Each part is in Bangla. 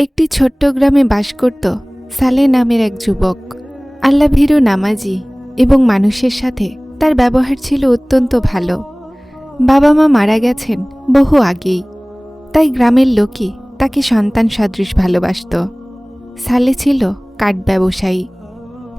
একটি ছোট্ট গ্রামে বাস করত সালে নামের এক যুবক। আল্লাহ ভীরু নামাজি এবং মানুষের সাথে তার ব্যবহার ছিল অত্যন্ত ভালো। বাবা মা মারা গেছেন বহু আগেই, তাই গ্রামের লোকই তাকে সন্তান সদৃশ ভালোবাসত। সালে ছিল কাঠ ব্যবসায়ী।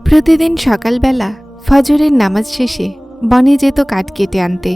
প্রতিদিন সকালবেলা ফজরের নামাজ শেষে বনে যেত কাঠ কেটে আনতে।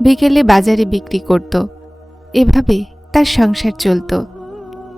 বিকেলে বাজারে বিক্রি করত। এভাবে তার সংসার চলত।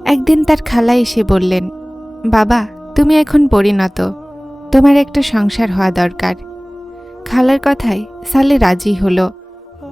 একদিন তার খালা এসে বললেন, বাবা, তুমি এখন পরিণত। তোমার একটা সংসার হওয়া দরকার। খালার কথায় সালে রাজি হলো।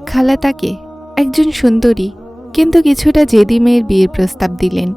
খালা তাকে, একজন সুন্দরী, কিন্তু কিছুটা জেদি মেয়ের বিয়ের প্রস্তাব দিলেন।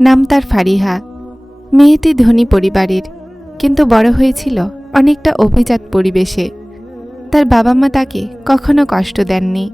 নাম তার ফারিহা। মেয়েটি ধনী পরিবারের, কিন্তু বড় হয়েছিল অনেকটা অভিজাত পরিবেশে। তার বাবা মা তাকে কখনো কষ্ট দেননি।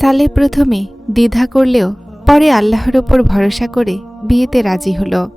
সালে প্রথমে দ্বিধা করলেও পরে আল্লাহর ওপর ভরসা করে বিয়েতে রাজি হলো।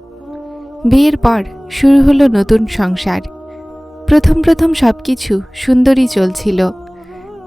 বিয়ের পর শুরু হলো নতুন সংসার। প্রথম প্রথম সবকিছু সুন্দরই চলছিল।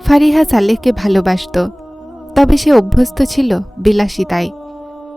ফারিহা সালেহকে ভালোবাসত। তবে সে অভ্যস্ত ছিল বিলাসিতায়।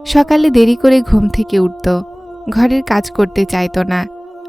সকালে দেরি করে ঘুম থেকে উঠত। ঘরের কাজ করতে চাইতো না।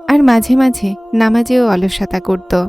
আর মাঝে মাঝে নামাজেও অলসতা করত।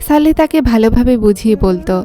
সালে তাকে ভালোভাবে বুঝিয়ে বলতো,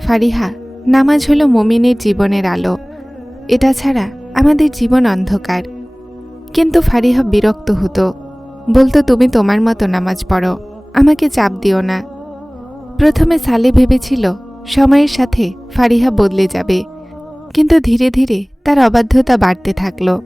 ফারিহা, নামাজ হলো মমিনের জীবনের আলো। এটা ছাড়া আমাদের জীবন অন্ধকার। কিন্তু ফারিহা বিরক্ত হতো। বলতো, তুমি তোমার মতো নামাজ পড়ো। আমাকে চাপ দিও না। প্রথমে সালে ভেবেছিল সময়ের সাথে ফারিহা বদলে যাবে। কিন্তু ধীরে ধীরে তার অবাধ্যতা বাড়তে থাকল।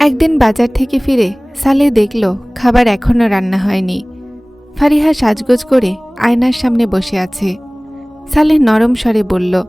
একদিন বাজার থেকে ফিরে সালে দেখল খাবার এখনও রান্না হয়নি। ফারিহা সাজগোজ করে আয়নার সামনে বসে আছে। সালে নরম স্বরে বলল,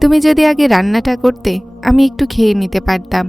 তুমি যদি আগে রান্নাটা করতে আমি একটু খেয়ে নিতে পারতাম।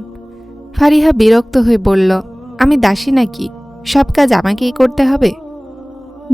ফারিহা বিরক্ত হয়ে বলল, আমি দাসী নাকি? সব কাজ আমাকেই করতে হবে?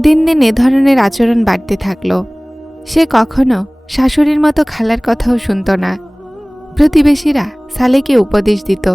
দিন দিন এ ধরনের আচরণ বাড়তে থাকল। সে কখনো শাশুড়ির মতো খালার কথাও শুনত না। প্রতিবেশীরা সালেকে উপদেশ দিত,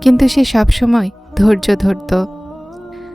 কিন্তু সে সবসময় ধৈর্য ধরত।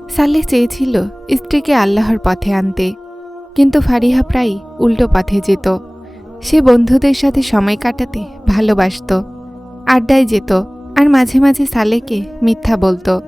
সালে চেয়েছিল স্ত্রীকে আল্লাহর পথে আনতে, কিন্তু ফারিহা প্রায় উল্টো পথে যেত। সে বন্ধুদের সাথে সময় কাটাতে ভালোবাসত। আড্ডায় যেত আর মাঝে মাঝে সালেকে মিথ্যা বলতো।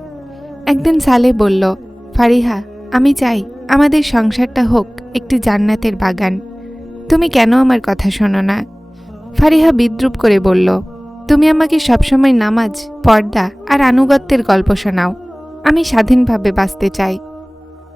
একদিন সালে বলল, ফারিহা, আমি চাই আমাদের সংসারটা হোক একটি জান্নাতের বাগান। তুমি কেন আমার কথা শোনো না? ফারিহা বিদ্রুপ করে বলল, তুমি আমাকে সবসময় নামাজ, পর্দা আর আনুগত্যের গল্প শোনাও। আমি স্বাধীনভাবে বাঁচতে চাই।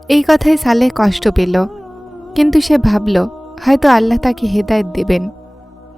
এই কথায় সালে কষ্ট পেল, কিন্তু সে ভাবল, হয়তো আল্লাহ তাকে হেদায়ত দেবেন।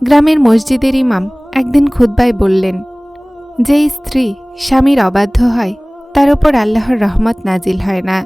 গ্রামের মসজিদের ইমাম একদিন খুদ্বায় বললেন যে স্ত্রী স্বামীর অবাধ্য হয়, তার ওপর আল্লাহর রহমত নাজিল হয় না।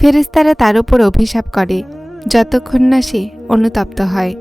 ফেরেস্তারা তার ওপর অভিশাপ করে, যতক্ষণ না সে অনুতপ্ত হয়।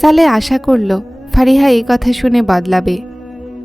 সালে আশা করল, ফারিহা এই কথা শুনে বদলাবে।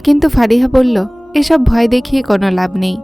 কিন্তু ফারিহা বলল, এসব ভয় দেখিয়ে কোনো লাভ নেই।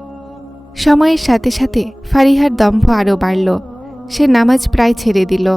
সময়ের সাথে সাথে ফারিহার দম্ভ আরও বাড়ল। সে নামাজ প্রায় ছেড়ে দিল,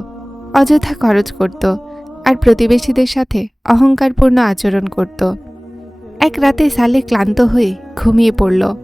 অযথা খরচ করত। আর প্রতিবেশীদের সাথে অহংকারপূর্ণ আচরণ করত। এক রাতে সালে ক্লান্ত হয়ে ঘুমিয়ে পড়ল।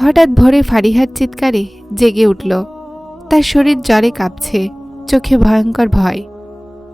হঠাৎ ভোরে ফারিহার চিৎকারে জেগে উঠল। তার শরীর জ্বরে কাঁপছে, চোখে ভয়ঙ্কর ভয়।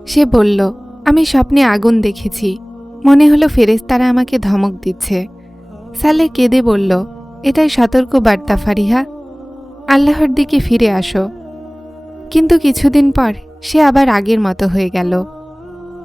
সে বলল, আমি স্বপ্নে আগুন দেখেছি। মনে হলো ফেরেশতারা আমাকে ধমক দিচ্ছে। সালে কেঁদে বলল, এটাই সতর্ক বার্তা ফারিহা। আল্লাহর দিকে ফিরে আসো। কিন্তু কিছুদিন পর সে আবার আগের মতো হয়ে গেল।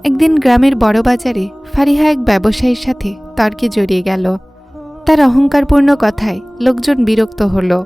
একদিন গ্রামের বড় বাজারে ফারিহা এক ব্যবসায়ীর সাথে তর্কে জড়িয়ে গেল। তার অহংকারপূর্ণ কথায় লোকজন বিরক্ত হলো।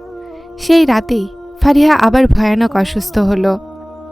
সেই রাতেই ফারিহা আবার ভয়ানক অসুস্থ হলো।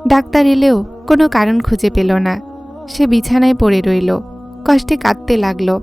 ডাক্তার এলেও কোনো কারণ খুঁজে পেল না। সে বিছানায় পড়ে রইল, কষ্টে কাঁদতে লাগল।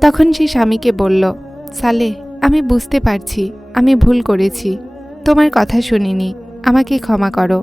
তখন সে স্বামীকে বলল, সালে, আমি বুঝতে পারছি, আমি ভুল করেছি। তোমার কথা শুনিনি, আমাকে ক্ষমা করো।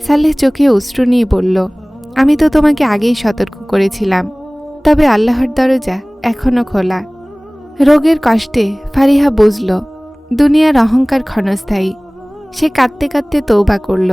সালে চোখে অশ্রু নিয়ে বলল আমি তো তোমাকে আগেই সতর্ক করেছিলাম, তবে আল্লাহর দরজা এখনও খোলা। রোগের কষ্টে ফারিহা বুঝল, দুনিয়ার অহংকার ক্ষণস্থায়ী। সে কাঁদতে কাঁদতে তৌবা করল,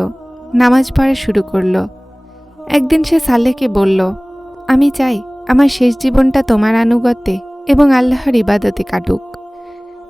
নামাজ পড়া শুরু করল। একদিন সে সালেকে বলল, আমি চাই আমার শেষ জীবনটা তোমার আনুগত্যে এবং আল্লাহর ইবাদতে কাটুক।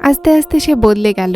আস্তে আস্তে সে বদলে গেল,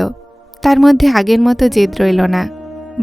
তার মধ্যে আগের মতো জেদ রইল না,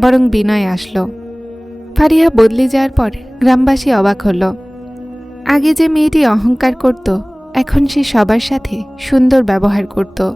বরং বিনয় আসলো। ফারিহা বদলে যাওয়ার পর গ্রামবাসী অবাক হলো। আগে যে মেয়েটি অহংকার করত, এখন সে সবার সাথে সুন্দর ব্যবহার করত।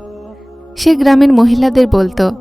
সে গ্রামের মহিলাদের বলতো,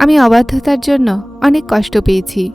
আমি অবাধ্যতার জন্য অনেক কষ্ট পেয়েছি।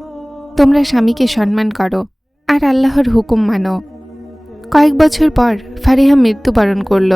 তোমরা স্বামীকে সম্মান করো আর আল্লাহর হুকুম মানো। কয়েক বছর পর ফারিহা মৃত্যুবরণ করল।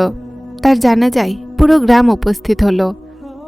তার জানা যায় পুরো গ্রাম উপস্থিত হলো।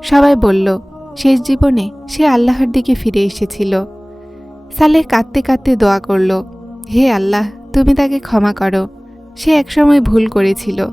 সবাই বলল, শেষ জীবনে সে আল্লাহর দিকে ফিরে এসেছিল। সালেহ কাঁদতে কাঁদতে দোয়া করল, হে আল্লাহ, তুমি তাকে ক্ষমা করো। সে একসময় ভুল করেছিল,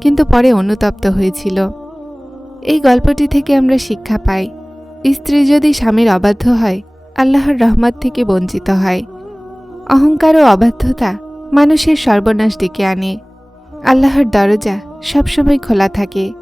কিন্তু পরে অনুতপ্ত হয়েছিল। এই গল্পটি থেকে আমরা শিক্ষা পাই, স্ত্রী যদি স্বামীর অবাধ্য হয়, আল্লাহর রহমত থেকে বঞ্চিত হয়। অহংকার ও অবাধ্যতা মানুষের সর্বনাশ ডেকে আনে। আল্লাহর দরজা সবসময় খোলা থাকে।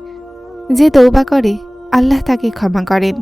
যে তৌবা করে, আল্লাহ তাকে ক্ষমা করেন।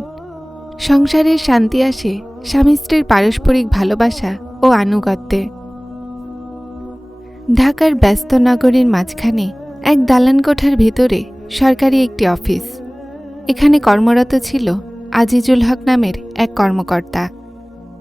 সংসারের শান্তি আসে স্বামী স্ত্রীর পারস্পরিক ভালোবাসা ও আনুগত্যে। ঢাকার ব্যস্ত নগরীর মাঝখানে এক দালান কোঠার ভিতরে সরকারি একটি অফিস। এখানে কর্মরত ছিল আজিজুল হক নামের এক কর্মকর্তা।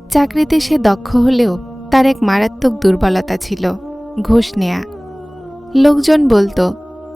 চাকরিতে সে দক্ষ হলেও তার এক মারাত্মক দুর্বলতা ছিল, ঘুষ নেয়া। লোকজন বলতো,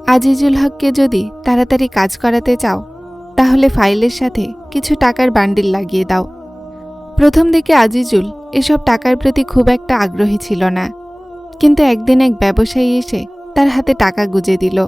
আজিজুল হককে যদি তাড়াতাড়ি কাজ করাতে চাও তাহলে ফাইলের সাথে কিছু টাকার বান্ডিল লাগিয়ে দাও। প্রথম দিকে আজিজুল এসব টাকার প্রতি খুব একটা আগ্রহী ছিল না। কিন্তু একদিন এক ব্যবসায়ী এসে তার হাতে টাকা গুজে দিল।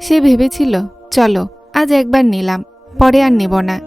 সে ভেবেছিল, চলো, আজ একবার নিলাম, পরে আর নেব না।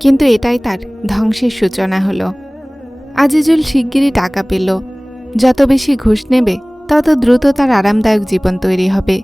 কিন্তু এটাই তার ধ্বংসের সূচনা হলো। আজিজুল শিগগিরই টাকা পেল। যত বেশি ঘুষ নেবে, তত দ্রুত তার আরামদায়ক জীবন তৈরি হবে।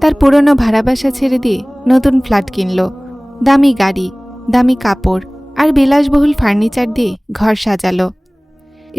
তার পুরনো ভাড়া বাসা ছেড়ে দিয়ে নতুন ফ্ল্যাট কিনল। দামি গাড়ি, দামি কাপড় আর বিলাসবহুল ফার্নিচার দিয়ে ঘর সাজালো।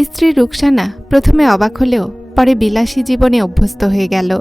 স্ত্রী রুকসানা প্রথমে অবাক হলেও পরে বিলাসী জীবনে অভ্যস্ত হয়ে গেল।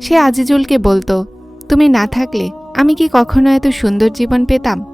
সে আজিজুলকে বলতো, তুমি না থাকলে আমি কি কখনো এত সুন্দর জীবন পেতাম?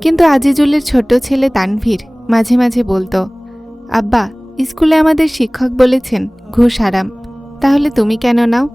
কিন্তু আজিজুলের ছোট ছেলে তানভীর মাঝে মাঝে বলতো, আব্বা, স্কুলে আমাদের শিক্ষক বলেছেন, ঘুষ আরাম তাহলে তুমি কেন নাও?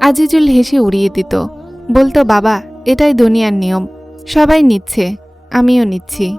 আজিজুল হেসে উড়িয়ে দিত। বলতো, বাবা এটাই দুনিয়ার নিয়ম। সবাই নিচ্ছে, আমিও নিচ্ছি।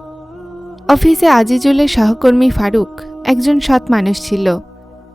অফিসে আজিজুলের সহকর্মী ফারুক একজন সৎ মানুষ ছিল।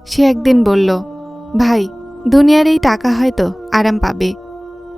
সে একদিন বলল, ভাই, দুনিয়ার এই টাকা হয়তো আরাম পাবে।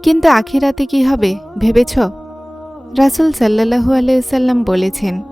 কিন্তু আখিরাতে কি হবে, ভেবেছ? রাসুল সাল্লাহু আলাইসাল্লাম বলেছেন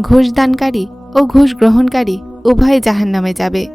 ঘুষ দানকারী ও ঘুষ গ্রহণকারী উভয় জাহান নামে যাবে।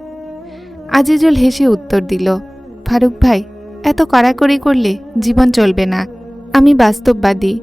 আজিজুল হেসে উত্তর দিল, ফারুক ভাই, এত কড়াকড়ি করলে জীবন চলবে না। আমি বাস্তববাদী।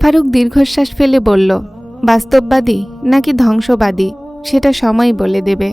ফারুক দীর্ঘশ্বাস ফেলে বলল, বাস্তববাদী নাকি ধ্বংসবাদী? সেটা সময় বলে দেবে।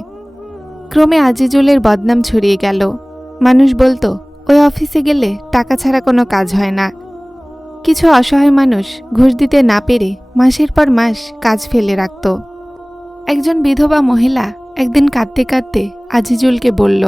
ক্রমে আজিজুলের বদনাম ছড়িয়ে গেল। মানুষ বলতো, ওই অফিসে গেলে টাকা ছাড়া কোনো কাজ হয় না। কিছু অসহায় মানুষ ঘুষ দিতে না পেরে মাসের পর মাস কাজ ফেলে রাখত। একজন বিধবা মহিলা একদিন কাঁদতে কাঁদতে আজিজুলকে বলল,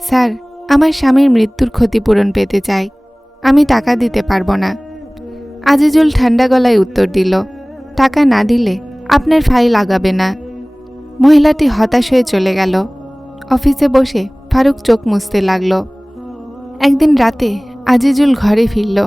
স্যার, আমার স্বামীর মৃত্যুর ক্ষতিপূরণ পেতে চাই। আমি টাকা দিতে পারব না। আজিজুল ঠান্ডা গলায় উত্তর দিল, টাকা না দিলে আপনার ফাইল আগাবে না। মহিলাটি হতাশ হয়ে চলে গেল। অফিসে বসে ফারুক চোখ মুছতে লাগল। একদিন রাতে আজিজুল ঘরে ফিরল।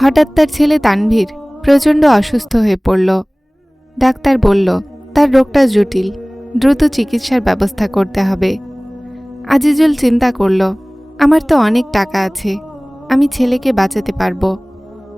হঠাৎ তার ছেলে তানভীর প্রচণ্ড অসুস্থ হয়ে পড়ল। ডাক্তার বলল, তার রোগটা জটিল, দ্রুত চিকিৎসার ব্যবস্থা করতে হবে। আজিজুল চিন্তা করল, আমার তো অনেক টাকা আছে আমি ছেলেকে বাঁচাতে পারব।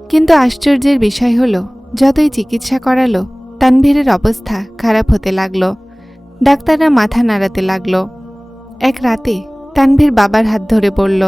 কিন্তু আশ্চর্যের বিষয় হলো, যতই চিকিৎসা করালো, তানভীরের অবস্থা খারাপ হতে লাগল। ডাক্তাররা মাথা নাড়াতে লাগল। এক রাতে তানভীর বাবার হাত ধরে বলল,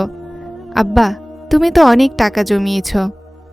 আব্বা, তুমি তো অনেক টাকা জমিয়েছ,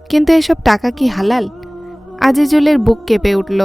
কিন্তু এসব টাকা কি হালাল? আজিজুলের বুক কেঁপে উঠল।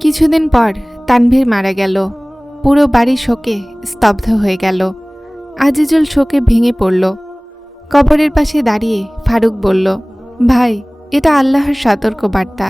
কিছুদিন পর তানভীর মারা গেল। পুরো বাড়ি শোকে স্তব্ধ হয়ে গেল। আজিজুল শোকে ভেঙে পড়ল। কবরের পাশে দাঁড়িয়ে ফারুক বলল, ভাই, এটা আল্লাহর সতর্ক বার্তা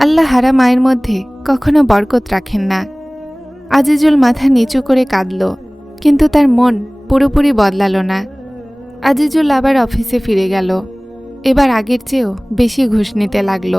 আল্লাহ হারা মায়ের মধ্যে কখনো বরকত রাখেন না। আজিজুল মাথা নিচু করে কাঁদল, কিন্তু তার মন পুরোপুরি বদলাল না। আজিজুল আবার অফিসে ফিরে গেল। এবার আগের চেয়েও বেশি ঘুষ নিতে লাগল।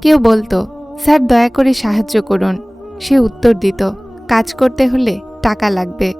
কেউ বলতো, স্যার, দয়া করে সাহায্য করুন। সে উত্তর দিত, কাজ করতে হলে টাকা লাগবে।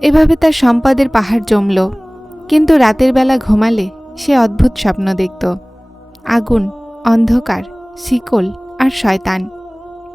এভাবে তার সম্পদের পাহাড় জমল। কিন্তু রাতের বেলা ঘুমালে সে অদ্ভুত স্বপ্ন দেখত। আগুন, অন্ধকার, শিকল আর শয়তান।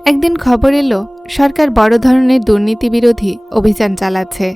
একদিন খবর এলো, সরকার বড় ধরনের দুর্নীতি বিরোধী অভিযান চালাচ্ছে।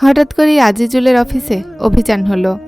হঠাৎ করেই আজিজুলের অফিসে অভিযান হলো।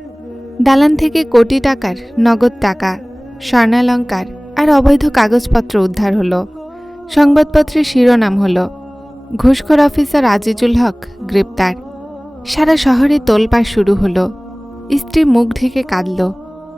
দালান থেকে কোটি টাকার নগদ টাকা, স্বর্ণালঙ্কার আর অবৈধ কাগজপত্র উদ্ধার হলো। সংবাদপত্রের শিরোনাম হলো, ঘুষখোর অফিসার আজিজুল হক গ্রেপ্তার। সারা শহরে তোলপাড় শুরু হলো। স্ত্রী মুখ ঢেকে কাঁদল।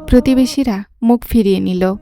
প্রতিবেশীরা মুখ ফিরিয়ে নিল।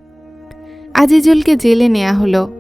আজিজুলকে জেলে নেওয়া হলো।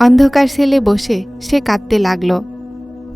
অন্ধকার সেলে বসে সে কাঁদতে লাগল।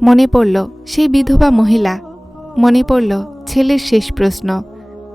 মনে পড়ল সেই বিধবা মহিলা। মনে পড়ল, ছেলের শেষ প্রশ্ন,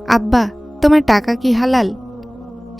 আব্বা, তোমার টাকা কি হালাল?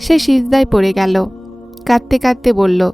সে সিজদায় পড়ে গেল। কাঁদতে কাঁদতে বলল,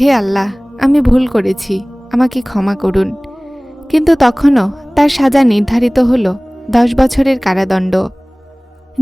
হে আল্লাহ, আমি ভুল করেছি, আমাকে ক্ষমা করুন। কিন্তু তখনও তার সাজা নির্ধারিত হল দশ বছরের কারাদণ্ড।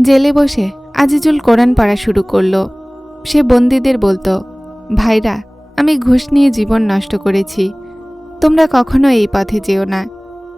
জেলে বসে আজিজুল কোরআন পড়া শুরু করল। সে বন্দীদের বলতো, ভাইরা, আমি ঘুষ নিয়ে জীবন নষ্ট করেছি। তোমরা কখনো এই পথে যেও না।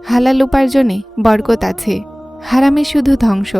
হালাল উপার্জনে বরকত আছে। হারামে শুধু ধ্বংস।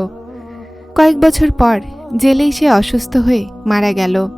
কয়েক বছর পর জেলেই সে অসুস্থ হয়ে মারা গেল।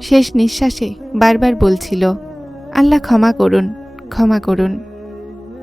শেষ নিঃশ্বাসে বারবার বলছিল, আল্লাহ ক্ষমা করুন ক্ষমা করুন।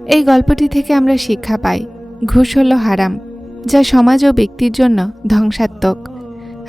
এই গল্পটি থেকে আমরা শিক্ষা পাই ঘুষ হলো হারাম, যা সমাজ ও ব্যক্তির জন্য ধ্বংসাত্মক।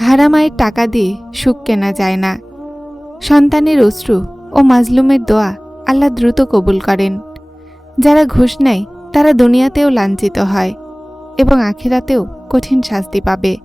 হারাম আয়ের টাকা দিয়ে সুখ কেনা যায় না। সন্তানের অশ্রু ও মাজলুমের দোয়া আল্লাহ দ্রুত কবুল করেন। যারা ঘুষ নেয়, তারা দুনিয়াতেও লাঞ্ছিত হয় এবং আখিরাতেও কঠিন শাস্তি পাবে।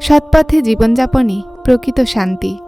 সৎপথে জীবনযাপনই প্রকৃত শান্তি।